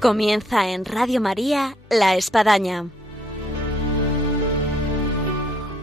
Comienza en Radio María La Espadaña.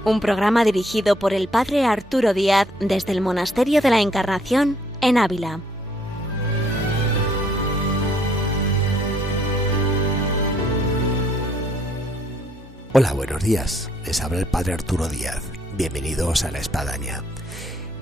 Un programa dirigido por el Padre Arturo Díaz desde el Monasterio de la Encarnación en Ávila. Hola, buenos días. Les habla el Padre Arturo Díaz. Bienvenidos a La Espadaña.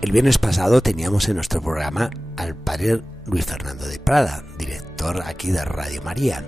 El viernes pasado teníamos en nuestro programa al Padre Luis Fernando de Prada, director aquí de Radio María.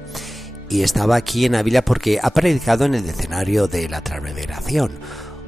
Y estaba aquí en Ávila porque ha predicado en el escenario de la Transverberación,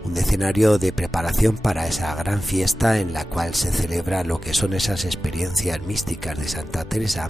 un escenario de preparación para esa gran fiesta en la cual se celebra lo que son esas experiencias místicas de Santa Teresa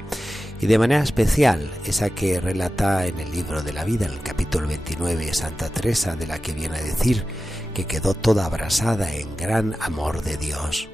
y de manera especial esa que relata en el libro de la vida, en el capítulo 29, Santa Teresa, de la que viene a decir que quedó toda abrasada en gran amor de Dios.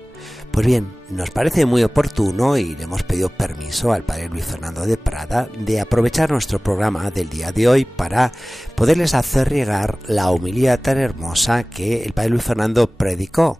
Pues bien, nos parece muy oportuno y le hemos pedido permiso al padre Luis Fernando de Prada de aprovechar nuestro programa del día de hoy para poderles hacer llegar la humildad tan hermosa que el padre Luis Fernando predicó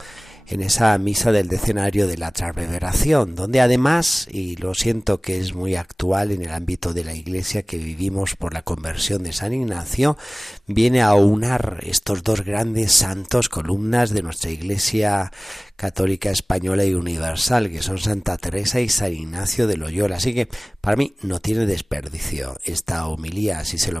en esa misa del decenario de la transverberación, donde además, y lo siento que es muy actual en el ámbito de la iglesia que vivimos por la conversión de San Ignacio, viene a unar estos dos grandes santos, columnas de nuestra iglesia católica española y universal, que son Santa Teresa y San Ignacio de Loyola. Así que para mí no tiene desperdicio esta homilía, así se lo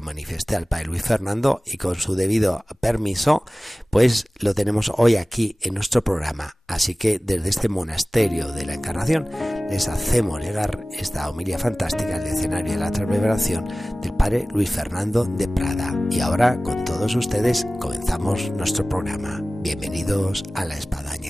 manifesté al Padre Luis Fernando y con su debido permiso, pues lo tenemos hoy aquí en nuestro programa. Así que desde este monasterio de la Encarnación les hacemos llegar esta homilía fantástica al escenario de la transverberación del Padre Luis Fernando de Prada. Y ahora con todos ustedes comenzamos nuestro programa. Bienvenidos a la espadaña.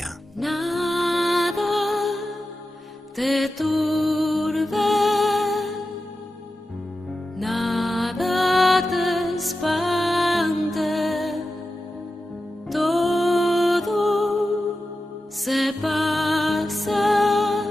Te turbe, nada te espante, todo se pasa,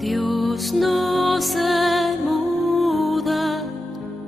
Dios no se muda,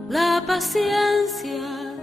la paciencia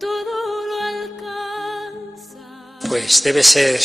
todo lo alcanza. Pues debe ser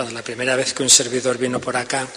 cuando la primera vez que un servidor vino por acá,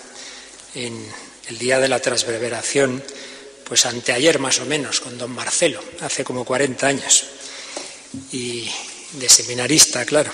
en el día de la transverberación, pues anteayer más o menos, con don Marcelo, hace como 40 años, y de seminarista, claro,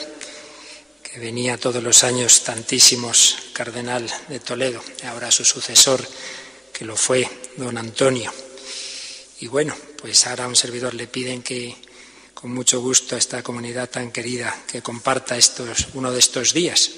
que venía todos los años tantísimos, cardenal de Toledo, ahora su sucesor, que lo fue don Antonio. Y bueno, pues ahora a un servidor le piden que con mucho gusto a esta comunidad tan querida que comparta estos, uno de estos días.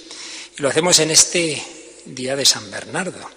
Lo hacemos en este día de San Bernardo.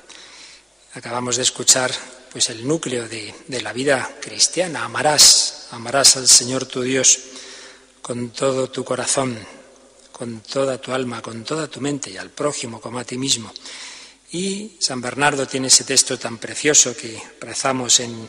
Acabamos de escuchar pues el núcleo de, de la vida cristiana. Amarás, amarás al Señor tu Dios con todo tu corazón, con toda tu alma, con toda tu mente y al prójimo como a ti mismo. Y San Bernardo tiene ese texto tan precioso que rezamos en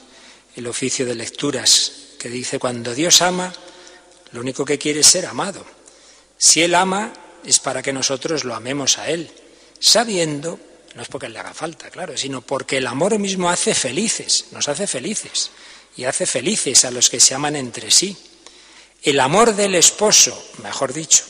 el oficio de lecturas, que dice, cuando Dios ama, lo único que quiere es ser amado. Si Él ama, es para que nosotros lo amemos a Él, sabiendo, no es porque le haga falta, claro, sino porque el amor mismo hace felices, nos hace felices, y hace felices a los que se aman entre sí. El amor del esposo, mejor dicho,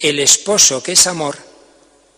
el esposo que es amor,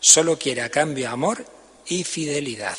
solo quiere a cambio amor y fidelidad.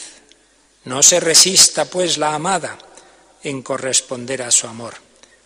No se resista, pues, la amada en corresponder a su amor.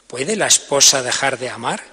¿Puede la esposa dejar de amar,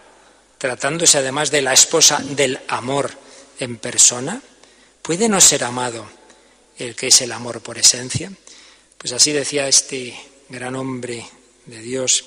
tratándose además de la esposa del amor en persona? ¿Puede no ser amado el que es el amor por esencia? Pues así decía este gran hombre de Dios,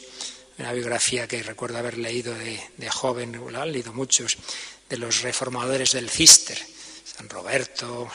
una biografía que recuerdo haber leído de, joven, lo han leído muchos, de los reformadores del Cister, San Roberto,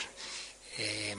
eh,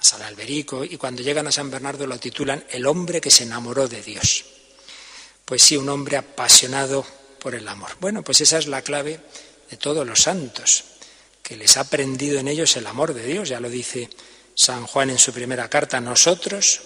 San Alberico, y cuando llegan a San Bernardo lo titulan El hombre que se enamoró de Dios. Pues sí, un hombre apasionado por el amor. Bueno, pues esa es la clave de todos los santos, que les ha prendido en ellos el amor de Dios, ya lo dice San Juan en su primera carta, nosotros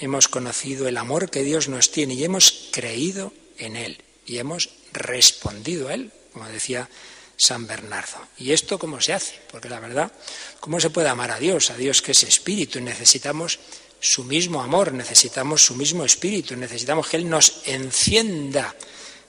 hemos conocido el amor que Dios nos tiene y hemos creído en Él y hemos respondido a Él, como decía San Bernardo. ¿Y esto cómo se hace? Porque la verdad, ¿cómo se puede amar a Dios? A Dios que es espíritu. Necesitamos su mismo amor, necesitamos su mismo espíritu, necesitamos que Él nos encienda,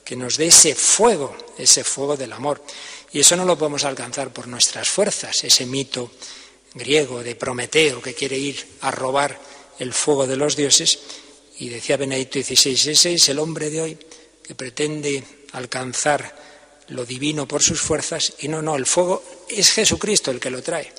que nos dé ese fuego, ese fuego del amor. Y eso no lo podemos alcanzar por nuestras fuerzas, ese mito griego de Prometeo que quiere ir a robar el fuego de los dioses Y decía Benedicto XVI, ese es el hombre de hoy que pretende alcanzar lo divino por sus fuerzas y no, no, el fuego es Jesucristo el que lo trae.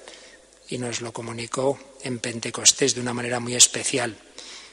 Y nos lo comunicó en Pentecostés de una manera muy especial,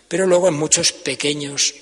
pero luego en muchos pequeños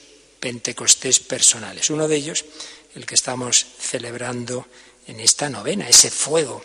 Pentecostés personales. Uno de ellos, el que estamos celebrando en esta novena, ese fuego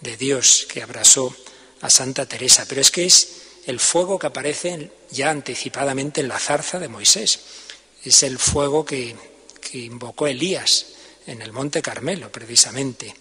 de Dios que abrasó a Santa Teresa. Pero es que es el fuego que aparece ya anticipadamente en la zarza de Moisés. Es el fuego que, que invocó Elías en el Monte Carmelo, precisamente.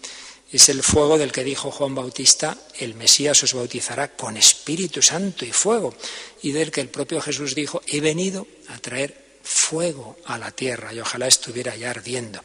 Es el fuego del que dijo Juan Bautista, el Mesías os bautizará con Espíritu Santo y fuego, y del que el propio Jesús dijo, he venido a traer fuego a la tierra y ojalá estuviera ya ardiendo.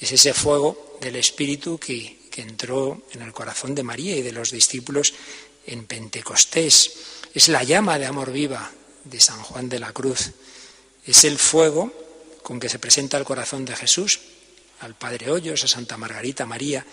Es ese fuego del Espíritu que, que entró en el corazón de María y de los discípulos en Pentecostés. Es la llama de amor viva de San Juan de la Cruz. Es el fuego con que se presenta el corazón de Jesús al Padre Hoyos, a Santa Margarita María,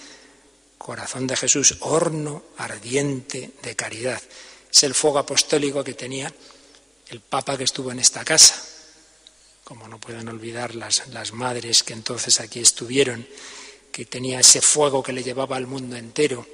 corazón de Jesús, horno ardiente de caridad. Es el fuego apostólico que tenía el Papa que estuvo en esta casa, como no pueden olvidar las, las madres que entonces aquí estuvieron, que tenía ese fuego que le llevaba al mundo entero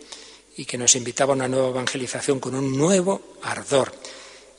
y que nos invitaba a una nueva evangelización con un nuevo ardor.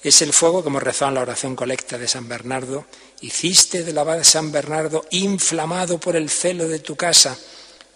Es el fuego hemos rezado en la oración colecta de San Bernardo. Hiciste de la de San Bernardo, inflamado por el celo de tu casa,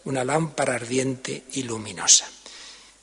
una lámpara ardiente y luminosa.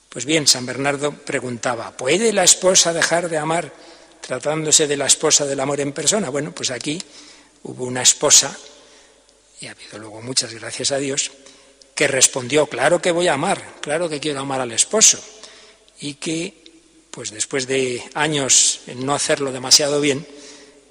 Pues bien, San Bernardo preguntaba, ¿puede la esposa dejar de amar tratándose de la esposa del amor en persona? Bueno, pues aquí hubo una esposa, y ha habido luego muchas gracias a Dios, que respondió, claro que voy a amar, claro que quiero amar al esposo, y que pues después de años en no hacerlo demasiado bien,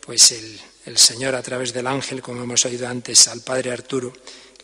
pues el, Señor a través del ángel, como hemos oído antes al Padre Arturo,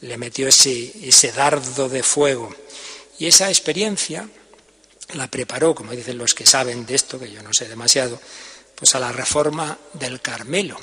le metió ese, ese dardo de fuego. Y esa experiencia la preparó, como dicen los que saben de esto, que yo no sé demasiado, pues a la reforma del Carmelo,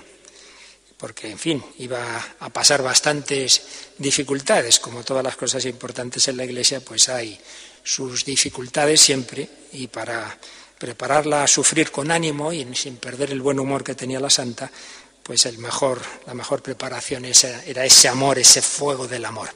porque, en fin, iba a pasar bastantes dificultades, como todas las cosas importantes en la Iglesia, pues hay sus dificultades siempre, y para prepararla a sufrir con ánimo y sin perder el buen humor que tenía la santa, pues el mejor, la mejor preparación era ese amor, ese fuego del amor.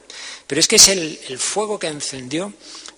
Pero es que es el, el fuego que encendió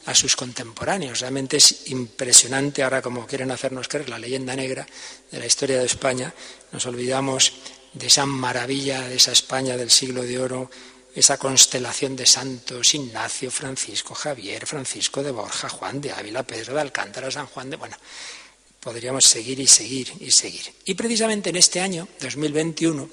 a sus contemporáneos. Realmente es impresionante ahora como quieren hacernos creer la leyenda negra de la historia de España. Nos olvidamos de esa maravilla, de esa España del siglo de oro, esa constelación de santos, Ignacio, Francisco, Javier, Francisco de Borja, Juan de Ávila, Pedro de Alcántara, San Juan de... Bueno, podríamos seguir y seguir y seguir. Y precisamente en este año, 2021,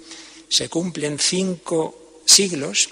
se cumplen cinco siglos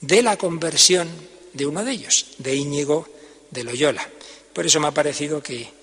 de la conversión de uno de ellos, de Íñigo de Loyola. Por eso me ha parecido que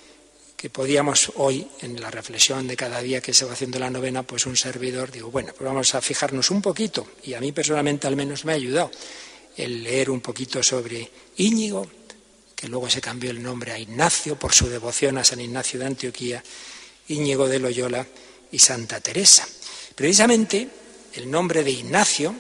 que podíamos hoy, en la reflexión de cada día que se va haciendo la novena, pues un servidor, digo, bueno, pues vamos a fijarnos un poquito, y a mí personalmente al menos me ha ayudado el leer un poquito sobre Íñigo, que luego se cambió el nombre a Ignacio por su devoción a San Ignacio de Antioquía, Íñigo de Loyola y Santa Teresa. Precisamente el nombre de Ignacio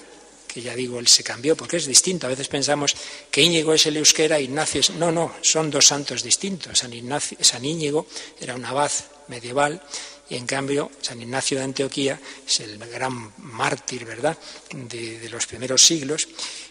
que ya digo, él se cambió porque es distinto. A veces pensamos que Íñigo es el euskera, Ignacio es... No, no, son dos santos distintos. San, Ignacio, San Íñigo era un abad medieval y en cambio San Ignacio de Antioquía es el gran mártir, ¿verdad?, de, de los primeros siglos.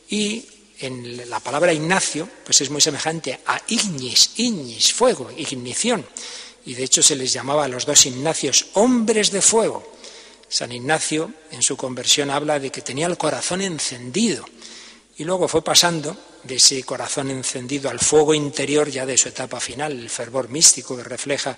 Y en la palabra Ignacio, pues es muy semejante a ignis, ignis, fuego, ignición. Y de hecho se les llamaba a los dos Ignacios hombres de fuego San Ignacio en su conversión habla de que tenía el corazón encendido y luego fue pasando de ese corazón encendido al fuego interior ya de su etapa final, el fervor místico que refleja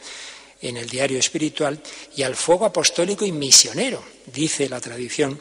en el diario espiritual, y al fuego apostólico y misionero. Dice la tradición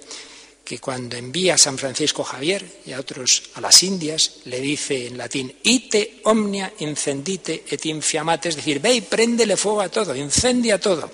que cuando envía a San Francisco Javier y a otros a las Indias, le dice en latín, ite omnia incendite et infiamate, es decir, ve y préndele fuego a todo, incendia todo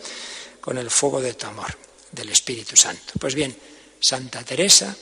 con el fuego de tu amor del Espíritu Santo. Pues bien, Santa Teresa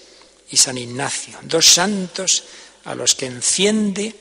y San Ignacio, dos santos a los que enciende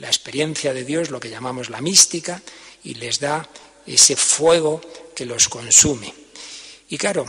la experiencia de Dios, lo que llamamos la mística, y les da ese fuego que los consume. Y claro,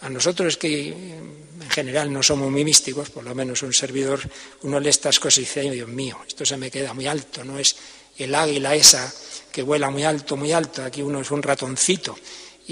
a nosotros que en general no somos muy místicos, por lo menos un servidor, uno lee estas cosas y dice, Dios mío, esto se me queda muy alto, no es el águila esa que vuela muy alto, muy alto, aquí uno es un ratoncito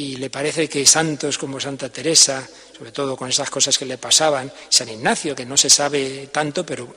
y le parece que santos como Santa Teresa, sobre todo con esas cosas que le pasaban, San Ignacio, que no se sabe tanto, pero,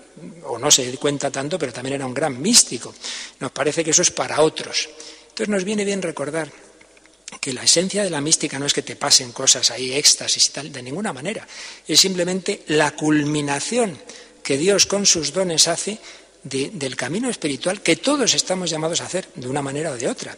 o no se cuenta tanto, pero también era un gran místico, nos parece que eso es para otros. Entonces nos viene bien recordar que la esencia de la mística no es que te pasen cosas ahí, éxtasis y tal, de ninguna manera. Es simplemente la culminación que Dios con sus dones hace del camino espiritual que todos estamos llamados a hacer de una manera o de otra.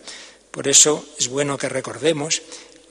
Por eso es bueno que recordemos,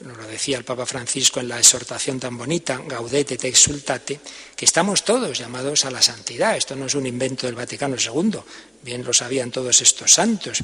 lo decía el Papa Francisco en la exhortación tan bonita, Gaudete te exultate, que estamos todos llamados a la santidad. Esto no es un invento del Vaticano II, bien lo sabían todos estos santos.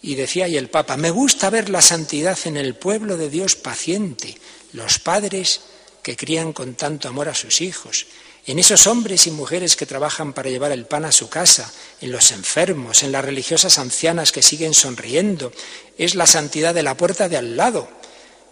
Y decía ahí el Papa, me gusta ver la santidad en el pueblo de Dios paciente, los padres que crían con tanto amor a sus hijos, en esos hombres y mujeres que trabajan para llevar el pan a su casa, en los enfermos, en las religiosas ancianas que siguen sonriendo. Es la santidad de la puerta de al lado,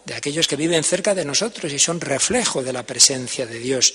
de aquellos que viven cerca de nosotros y son reflejo de la presencia de Dios.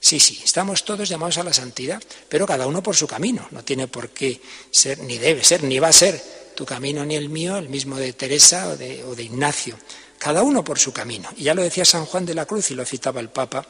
Sí, sí, estamos todos llamados a la santidad, pero cada uno por su camino. No tiene por qué ser, ni debe ser, ni va a ser tu camino ni el mío, el mismo de Teresa o de, o de Ignacio. Cada uno por su camino. Y ya lo decía San Juan de la Cruz y lo citaba el Papa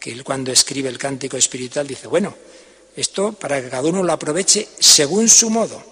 que él cuando escribe el cántico espiritual dice, bueno, esto para que cada uno lo aproveche según su modo,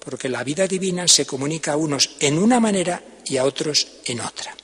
porque la vida divina se comunica a unos en una manera y a otros en otra.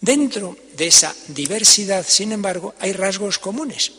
Dentro de esa diversidad, sin embargo, hay rasgos comunes,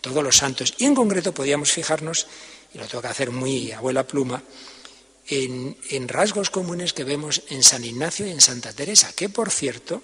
todos los santos, y en concreto podríamos fijarnos, y lo tengo que hacer muy abuela pluma, en rasgos comunes que vemos en San Ignacio y en Santa Teresa, que por cierto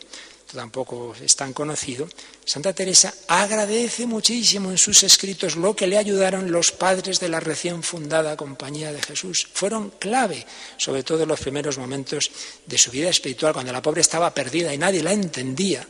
tampoco es tan conocido, Santa Teresa agradece muchísimo en sus escritos lo que le ayudaron los padres de la recién fundada Compañía de Jesús. Fueron clave, sobre todo en los primeros momentos de su vida espiritual, cuando la pobre estaba perdida y nadie la entendía.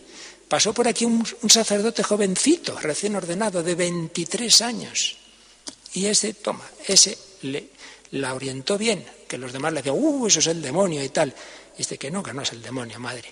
Pasó por aquí un, sacerdote jovencito, recién ordenado, de 23 años. Y ese, toma, ese le, la orientó bien, que los demás le decían, uh, eso es el demonio y tal. Y dice que no, que no es el demonio, madre.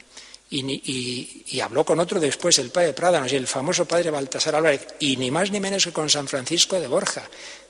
Y, habló con otro después, el padre Prádanos y el famoso padre Baltasar Álvarez, y ni más ni menos que con San Francisco de Borja.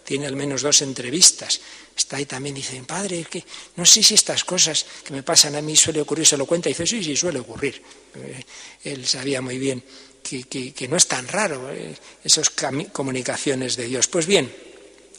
Tiene al menos dos entrevistas. Está ahí también, dice, padre, que no sé si estas cosas que me pasan a mí suele ocurrir, se lo cuenta, y dice, sí, sí, suele ocurrir. Eh, él sabía muy bien que, no es tan raro eh, esas comunicaciones de Dios. Pues bien,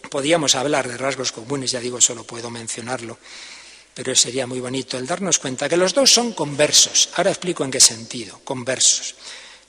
podíamos hablar de rasgos comunes, ya digo, solo puedo mencionarlo pero sería muy bonito el darnos cuenta que los dos son conversos. Ahora explico en qué sentido, conversos.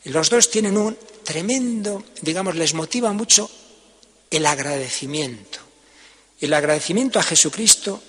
Los dos tienen un tremendo, digamos, les motiva mucho el agradecimiento. El agradecimiento a Jesucristo,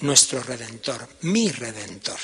nuestro Redentor, mi Redentor.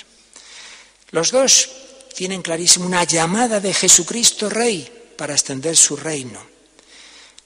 Los dos tienen clarísimo una llamada de Jesucristo Rey para extender su reino.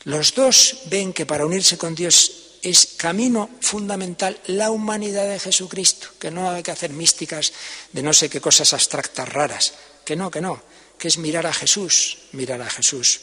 Los dos ven que para unirse con Dios es camino fundamental la humanidad de Jesucristo, que no hay que hacer místicas de no sé qué cosas abstractas raras, que no, que no, que es mirar a Jesús, mirar a Jesús.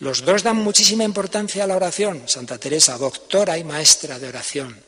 Los dos dan muchísima importancia a la oración. Santa Teresa, doctora y maestra de oración.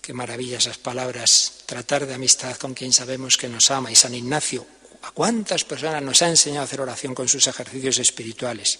Qué maravilla esas palabras. Tratar de amistad con quien sabemos que nos ama. Y San Ignacio, ¿a cuántas personas nos ha enseñado a hacer oración con sus ejercicios espirituales?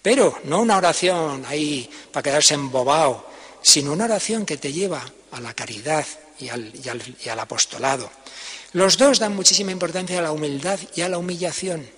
Pero no una oración ahí para quedarse embobado, sino una oración que te lleva a la caridad y al, apostolado. Los dos dan muchísima importancia a la humildad y a la humillación.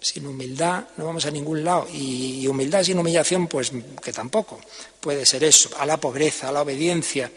Sin humildad no vamos a ningún lado. Y, humildad sin humillación, pues que tampoco puede ser eso. A la pobreza, a la obediencia.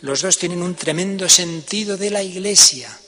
Los dos tienen un tremendo sentido de la Iglesia,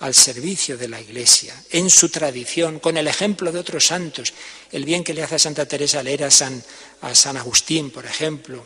al servicio de la Iglesia, en su tradición, con el ejemplo de otros santos. El bien que le hace a Santa Teresa leer a a San Agustín, por ejemplo,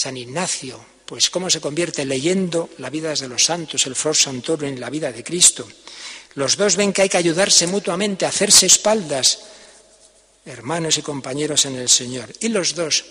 San Ignacio, pues cómo se convierte leyendo la vida de los santos, el For Santorum en la vida de Cristo. Los dos ven que hay que ayudarse mutuamente, hacerse espaldas, hermanos y compañeros en el Señor. Y los dos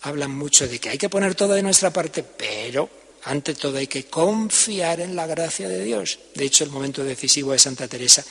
hablan mucho de que hay que poner todo de nuestra parte, pero ante todo hay que confiar en la gracia de Dios. De hecho, el momento decisivo de Santa Teresa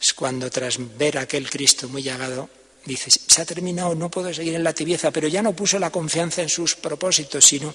es cuando tras ver aquel Cristo muy llagado, dice, se ha terminado, no puedo seguir en la tibieza, pero ya no puso la confianza en sus propósitos, sino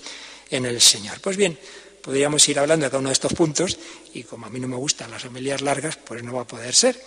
en el Señor. Pues bien, podríamos ir hablando de cada uno de estos puntos, y como a mí no me gustan las homilías largas, pues no va a poder ser.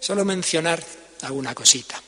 Solo mencionar alguna cosita.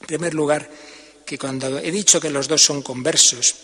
En primer lugar, que cuando he dicho que los dos son conversos,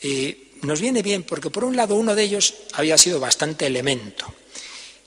eh, nos viene bien porque por un lado uno de ellos había sido bastante elemento,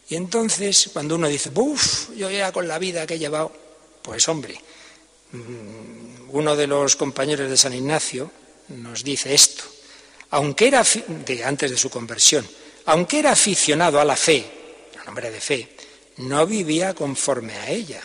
Y entonces, cuando uno dice, uff, yo ya con la vida que he llevado, pues hombre, uno de los compañeros de San Ignacio nos dice esto, aunque era, de, antes de su conversión, aunque era aficionado a la fe, a nombre de fe, no vivía conforme a ella,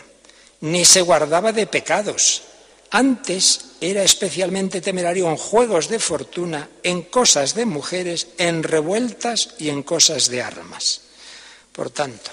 ni se guardaba de pecados. Antes era especialmente temerario en juegos de fortuna, en cosas de mujeres, en revueltas y en cosas de armas. Por tanto,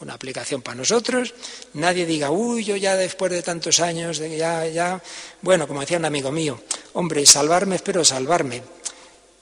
una aplicación para nosotros, nadie diga, uy, yo ya después de tantos años, ya, ya, bueno, como decía un amigo mío, hombre, salvarme, espero salvarme,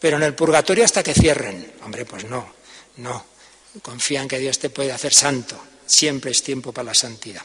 pero en el purgatorio hasta que cierren. Hombre, pues no, no, confía en que Dios te puede hacer santo, siempre es tiempo para la santidad.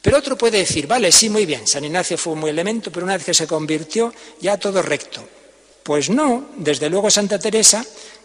Pero otro puede decir, vale, sí, muy bien, San Ignacio fue muy elemento, pero una vez que se convirtió, ya todo recto. Pues no, desde luego Santa Teresa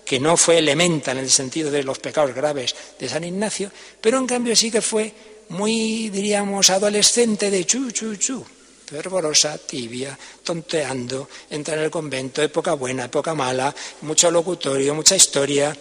que no fue elementa en el sentido de los pecados graves de San Ignacio, pero en cambio sí que fue muy, diríamos, adolescente de chu, chu, chu, fervorosa, tibia, tonteando, entra en el convento, época buena, época mala, mucho locutorio, mucha historia,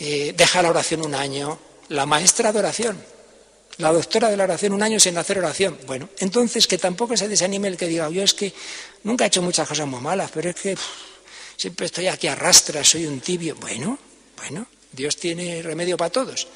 eh, deja la oración un año, la maestra de oración, la doctora de la oración un año sin hacer oración. Bueno, entonces que tampoco se desanime el que diga, yo es que nunca he hecho muchas cosas muy malas, pero es que siempre estoy aquí a rastras, soy un tibio. Bueno, bueno, Dios tiene remedio para todos.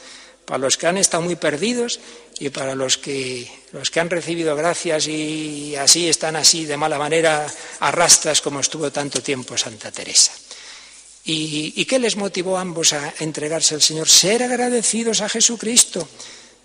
Para los que han estado muy perdidos y para los que, los que han recibido gracias y así están así de mala manera a rastras como estuvo tanto tiempo Santa Teresa. ¿Y, ¿Y, qué les motivó a ambos a entregarse al Señor? Ser agradecidos a Jesucristo.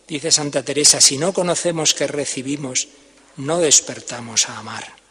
Dice Santa Teresa, si no conocemos que recibimos, no despertamos a amar.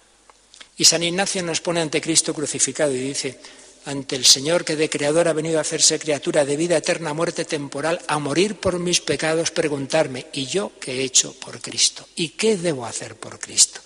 Y San Ignacio nos pone ante Cristo crucificado y dice, ante el Señor que de creador ha venido a hacerse criatura de vida eterna, muerte temporal, a morir por mis pecados, preguntarme, ¿y yo qué he hecho por Cristo? ¿Y qué debo hacer por Cristo?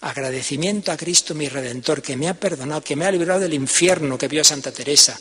Agradecimiento a Cristo mi Redentor, que me ha perdonado, que me ha librado del infierno que vio Santa Teresa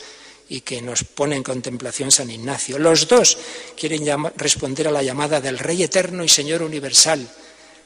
y que nos pone en contemplación San Ignacio. Los dos quieren responder a la llamada del Rey eterno y Señor universal,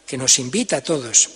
que nos invita a todos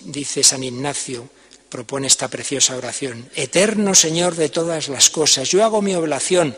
dice San Ignacio, propone esta preciosa oración. Eterno Señor de todas las cosas, yo hago mi oblación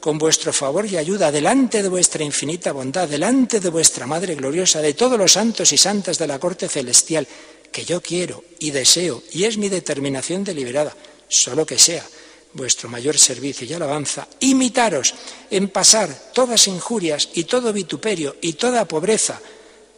con vuestro favor y ayuda delante de vuestra infinita bondad, delante de vuestra Madre gloriosa, de todos los santos y santas de la corte celestial, que yo quiero y deseo, y es mi determinación deliberada, solo que sea vuestro mayor servicio y alabanza, imitaros en pasar todas injurias y todo vituperio y toda pobreza,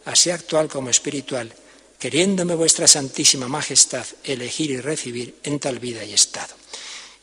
así actual como espiritual, queriéndome vuestra santísima majestad elegir y recibir en tal vida y estado.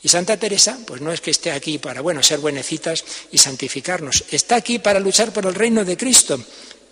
Y Santa Teresa, pues no es que esté aquí para, bueno, ser buenecitas y santificarnos, está aquí para luchar por el reino de Cristo.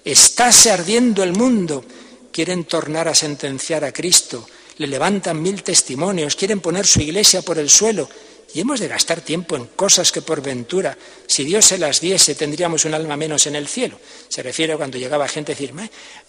Estáse ardiendo el mundo, quieren tornar a sentenciar a Cristo, le levantan mil testimonios, quieren poner su iglesia por el suelo, y hemos de gastar tiempo en cosas que por ventura, si Dios se las diese, tendríamos un alma menos en el cielo. Se refiere cuando llegaba gente a decir,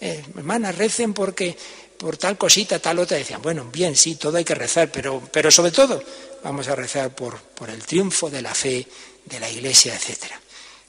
eh, hermana, recen porque por tal cosita, tal otra. Decían, bueno, bien, sí, todo hay que rezar, pero, pero sobre todo vamos a rezar por, por el triunfo de la fe, de la iglesia, etc.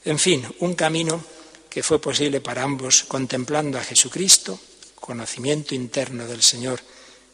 En fin, un camino que fue posible para ambos contemplando a Jesucristo, conocimiento interno del Señor,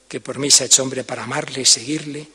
que por mí se ha hecho hombre para amarle y seguirle,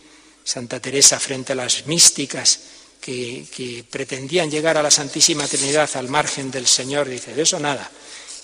Santa Teresa frente a las místicas que, pretendían llegar a la Santísima Trinidad al margen del Señor, dice, de eso nada,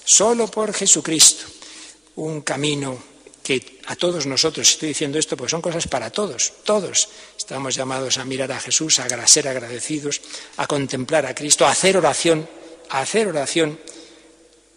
solo por Jesucristo, un camino que a todos nosotros, estoy diciendo esto, pues son cosas para todos, todos estamos llamados a mirar a Jesús, a ser agradecidos, a contemplar a Cristo, a hacer oración, a hacer oración.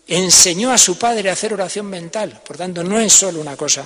Enseñó a su padre a hacer oración mental, por tanto no es solo una cosa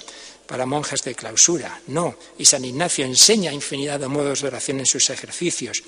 para monjas de clausura, no. Y San Ignacio enseña infinidad de modos de oración en sus ejercicios.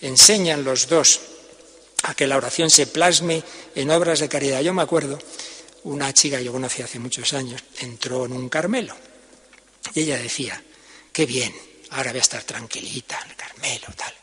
Enseñan los dos a que la oración se plasme en obras de caridad. Yo me acuerdo, una chica que yo conocí hace muchos años, entró en un Carmelo y ella decía, qué bien, ahora voy a estar tranquilita en el Carmelo, tal.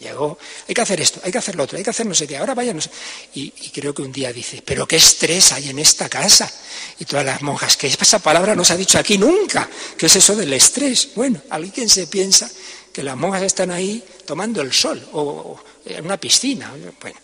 Llegó, hay que hacer esto, hay que hacer lo otro, hay que hacer no sé qué, ahora váyanos. Y, creo que un día dice, pero qué estrés hay en esta casa. Y todas las monjas, que esa palabra no se ha dicho aquí nunca, ¿qué es eso del estrés? Bueno, alguien se piensa que las monjas están ahí tomando el sol o, en una piscina. Bueno,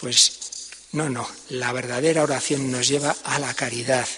pues no, no, la verdadera oración nos lleva a la caridad,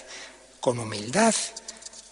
con humildad,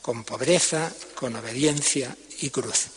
con pobreza, con obediencia y cruz.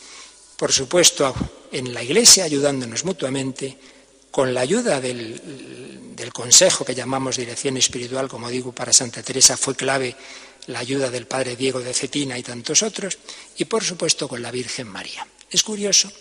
Por supuesto, en la Iglesia ayudándonos mutuamente, con la ayuda del, del consejo que llamamos dirección espiritual, como digo, para Santa Teresa fue clave la ayuda del padre Diego de Cetina y tantos otros, y por supuesto con la Virgen María. Es curioso,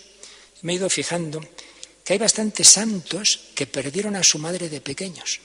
me he ido fijando que hay bastantes santos que perdieron a su madre de pequeños.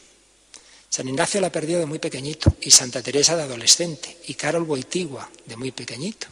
San Ignacio la perdió de muy pequeñito y Santa Teresa de adolescente y Carol Boitigua de muy pequeñito.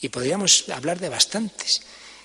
Y podríamos hablar de bastantes.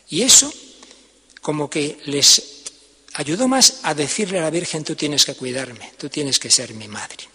Y eso como que les ayudó más a decirle a la Virgen, tú tienes que cuidarme, tú tienes que ser mi madre.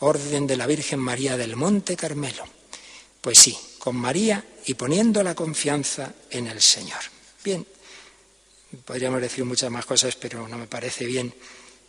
Orden de la Virgen María del Monte Carmelo. Pues sí, con María y poniendo la confianza en el Señor. Bien, podríamos decir muchas más cosas, pero no me parece bien.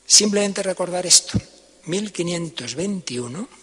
Simplemente recordar esto. 1521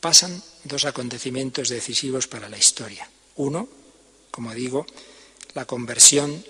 pasan dos acontecimientos decisivos para la historia. Uno, como digo, la conversión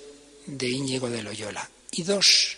de Íñigo de Loyola. Y dos,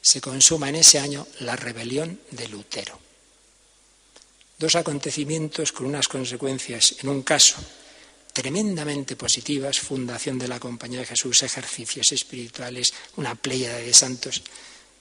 se consuma en ese año la rebelión de Lutero. Dos acontecimientos con unas consecuencias, en un caso, tremendamente positivas, fundación de la Compañía de Jesús, ejercicios espirituales, una pléyade de santos,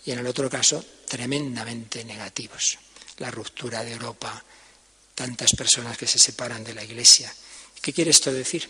y en el otro caso, tremendamente negativos. La ruptura de Europa, tantas personas que se separan de la Iglesia. ¿Qué quiere esto decir?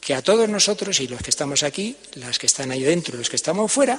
Que a todos nosotros, y los que estamos aquí, las que están ahí dentro, los que estamos fuera,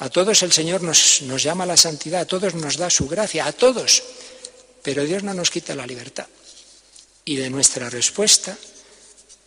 a todos el Señor nos, nos llama a la santidad, a todos nos da su gracia, a todos. Pero Dios no nos quita la libertad. Y de nuestra respuesta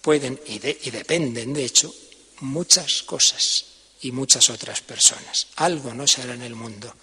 pueden y, y dependen, de hecho, muchas cosas y muchas otras personas. Algo no se hará en el mundo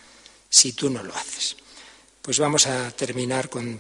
si tú no lo haces. Pues vamos a terminar con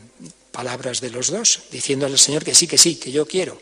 palabras de los dos, diciéndole al Señor que sí, que sí, que yo quiero.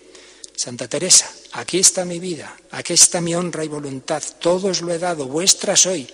Santa Teresa, aquí está mi vida, aquí está mi honra y voluntad, todo os lo he dado, vuestra soy,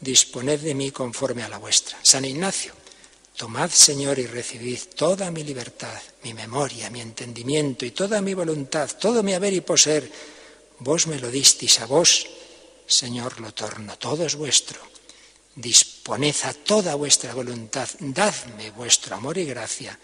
disponed de mí conforme a la vuestra. San Ignacio, Tomad, Señor, y recibid toda mi libertad, mi memoria, mi entendimiento y toda mi voluntad, todo mi haber y poseer. Vos me lo disteis, a vos, Señor, lo torno, todo es vuestro. Disponed a toda vuestra voluntad, dadme vuestro amor y gracia,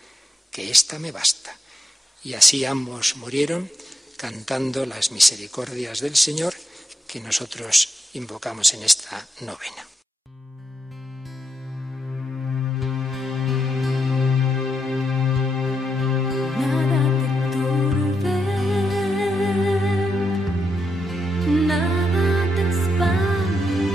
que ésta me basta. Y así ambos murieron cantando las misericordias del Señor que nosotros invocamos en esta novena.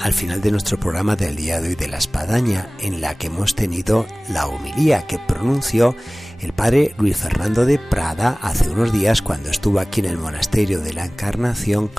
Al final de nuestro programa del día de hoy de la espadaña, en la que hemos tenido la homilía que pronunció el padre Luis Fernando de Prada hace unos días cuando estuvo aquí en el monasterio de la Encarnación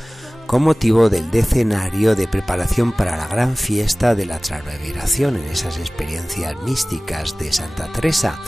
con motivo del decenario de preparación para la gran fiesta de la transfiguración en esas experiencias místicas de Santa Teresa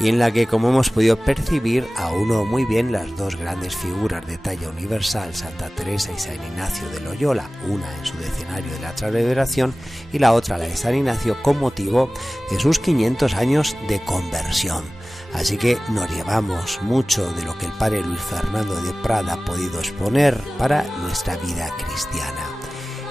y en la que, como hemos podido percibir, uno muy bien las dos grandes figuras de talla universal, Santa Teresa y San Ignacio de Loyola, una en su decenario de la Transfiguración y la otra la de San Ignacio con motivo de sus 500 años de conversión. Así que nos llevamos mucho de lo que el padre Luis Fernando de Prada ha podido exponer para nuestra vida cristiana.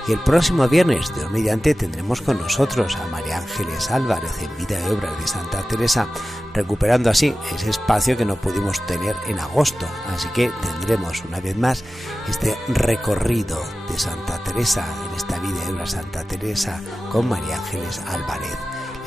Y el próximo viernes, Dios mediante, tendremos con nosotros a María Ángeles Álvarez en Vida y Obras de Santa Teresa, recuperando así ese espacio que no pudimos tener en agosto. Así que tendremos una vez más este recorrido de Santa Teresa en esta Vida y Obras Santa Teresa con María Ángeles Álvarez.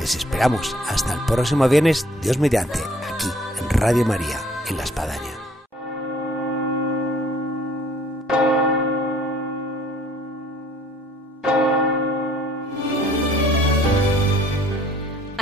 Les esperamos hasta el próximo viernes, Dios mediante, aquí en Radio María, en La Espadaña.